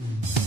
Mm-hmm.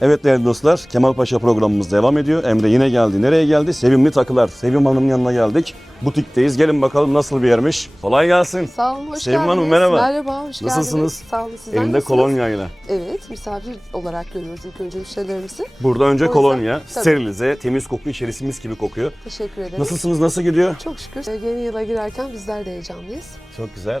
Evet değerli dostlar, Kemal Paşa programımız devam ediyor. Emre yine geldi. Nereye geldi? Sevimli takılar. Sevim Hanım'ın yanına geldik. Butikteyiz. Gelin bakalım nasıl bir yermiş. Kolay gelsin. Sağ olun, hoş Sevim geldiniz. Hanım, merhaba. Merhaba, hoş Nasılsınız? geldiniz. Sağ olun, sizler Elinde nasılsınız? kolonyayla. Evet, misafir olarak görüyoruz ilk önce müşterilerimizi. Burada önce O yüzden- kolonya, Tabii. sterilize, temiz koku, içerisi mis gibi kokuyor. Teşekkür ederim. Nasılsınız? Nasıl gidiyor? Çok şükür e, yeni yıla girerken bizler de heyecanlıyız. Çok güzel.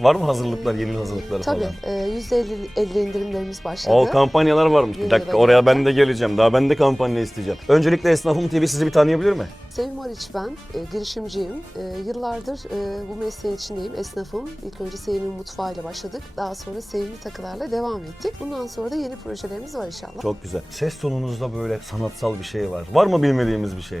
Var mı hazırlıklar, yeni hazırlıkları Tabii, falan? e, %50 50 indirimlerimiz başladı. O kampanyalar varmış. Bir Yeni dakika yıla oraya ben girerken. de geleceğim. Daha ben de kampanya isteyeceğim. Öncelikle Esnafım TV sizi bir tanıyabilir mi? Sevim Ariç ben, e, girişimciyim. E, yıllardır e, bu mesleğin içindeyim, esnafım. İlk önce Sevim'in mutfağıyla başladık. Daha sonra Sevimli takılarla devam ettik. Bundan sonra da yeni projelerimiz var inşallah. Çok güzel. Ses tonunuzda böyle sanatsal bir şey var. Var mı bilmediğimiz bir şey?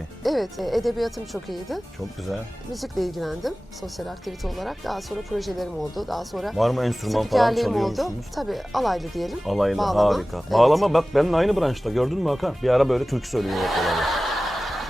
Evet, e, edebiyatım çok iyiydi. Çok güzel. Müzikle ilgilendim sosyal aktivite olarak. Daha sonra projelerim oldu. Daha sonra Var mı enstrüman falan spikerliğim çalıyor oldu. musunuz? Tabii alaylı diyelim. Alaylı Bağlama. harika. Evet. Bağlama bak benimle aynı branşta gördün mü Hakan? Bir ara böyle türkü söylüyor beraber.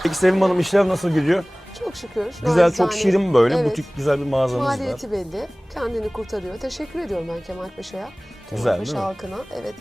Peki Sevim Hanım işler nasıl gidiyor? Çok şükür. Güzel, çok naçizane- şirin böyle. Evet. Butik güzel bir mağazanız var. Maliyeti belli. Kendini kurtarıyor. Teşekkür ediyorum ben Kemal Paşa'ya. Kemal Güzel, değil mi? halkına. Evet.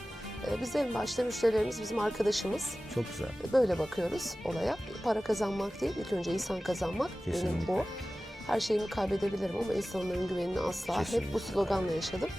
Ee, Biz en başta müşterilerimiz bizim arkadaşımız. Çok güzel. Ee, Böyle bakıyoruz olaya. Para kazanmak değil, ilk önce insan kazanmak. Kesinlikle. Benim bu. Her şeyimi kaybedebilirim ama insanların güvenini asla. Hep bu sloganla yaşadım.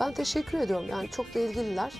Ben teşekkür ediyorum. Yani çok da ilgililer.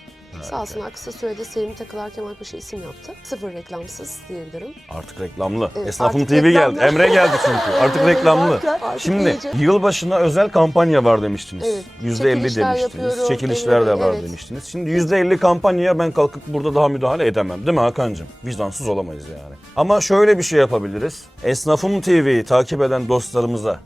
Sağ olsunlar kısa sürede Sevim Takılar Kemal Paşa isim yaptı. Sıfır reklamsız diyebilirim. Artık reklamlı. Evet, Esnafım artık TV reklamlı. geldi. Emre geldi çünkü. Artık reklamlı. artık- artık Şimdi iyice. yılbaşına özel kampanya var demiştiniz. Evet. %50 Çekilişler demiştiniz. yapıyorum, Çekilişler de evet, var evet. demiştiniz. Şimdi %50 kampanyaya ben kalkıp burada daha müdahale edemem. Değil mi Hakan'cığım? Vicdansız olamayız yani. Ama şöyle bir şey yapabiliriz. Esnafım TV'yi takip eden dostlarımıza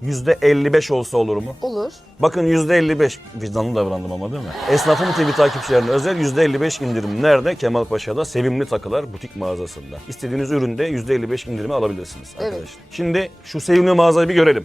%55 olsa olur mu? Olur. Bakın %55 vicdanlı davrandım ama değil mi? Esnafım TV takipçilerine özel %55 indirim nerede? Kemal Paşa'da Sevimli Takılar butik mağazasında. İstediğiniz üründe %55 indirimi alabilirsiniz Evet. arkadaşlar. Şimdi şu sevimli mağazayı bir görelim.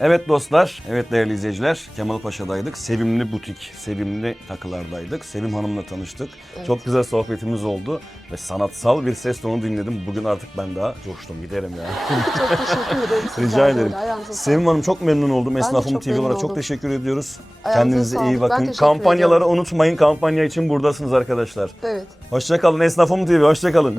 Evet dostlar, evet değerli izleyiciler, Kemal Paşa'daydık. Sevimli butik, sevimli takılardaydık. Sevim Hanım'la tanıştık. Çok güzel sohbetimiz oldu ve sanatsal bir ses tonu dinledim. Bugün artık ben daha coştum, giderim ya. Çok teşekkür ederim. Rica de ederim. Sevim Hanım çok memnun oldum. Esnafım TV olarak çok teşekkür ediyoruz. Ayağınıza Kendinize iyi sağlık. Bakın. Kampanyaları ediyorum. unutmayın. Kampanya için buradasınız arkadaşlar. Evet. Hoşçakalın Esnafım TV, hoşçakalın.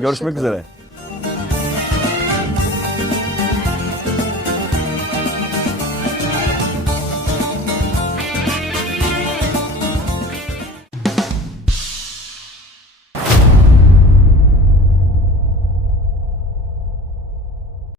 Görüşmek Hoşça kalın. üzere.